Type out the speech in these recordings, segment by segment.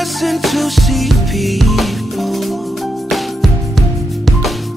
blessing to see people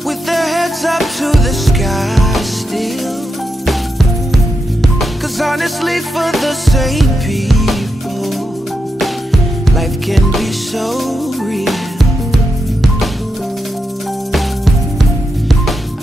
with their heads up to the sky still. Cause honestly, for the same people, life can be so real.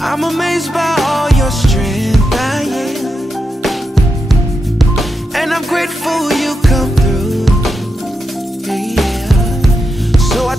I'm amazed by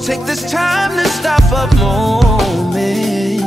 take this time to stop a moment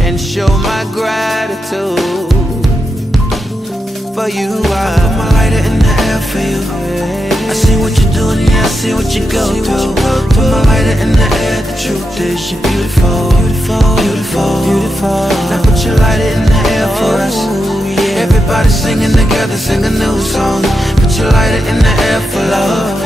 and show my gratitude for you. I put my lighter in the air for you. I see what you're doing, yeah, I see what you go through. Put my lighter in the air, the truth is you're beautiful, beautiful, beautiful, beautiful. Now put your lighter in the air for us. Everybody singing together, sing a new song. Put your lighter in the air for love.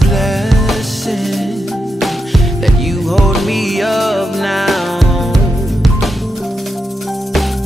Blessing that you hold me up now.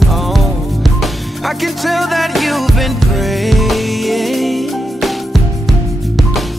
Oh, I can tell that you've been praying.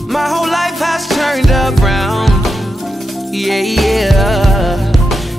My whole life has turned around. Yeah, yeah.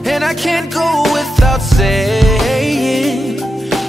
And I can't go without saying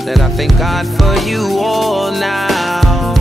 that I thank God for you all now.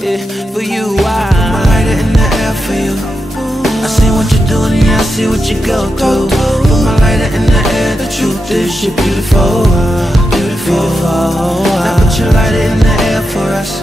Yeah, for you, I in for you. I see what you're doing, yeah, I see what you go through. Put my lighter in the air, the truth is you're beautiful, beautiful. Now put your lighter in the air for us.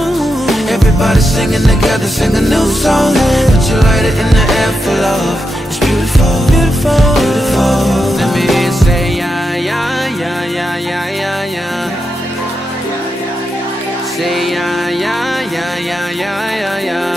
Everybody singing together, sing a new song. Put your lighter in the air for love. It's beautiful, beautiful, beautiful. Let me say yeah, yeah, yeah, yeah, yeah, yeah, yeah. Say yeah, yeah, yeah, yeah, yeah, yeah, yeah.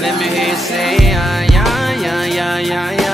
Let me hear you say yeah, yeah, yeah, yeah, yeah.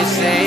you say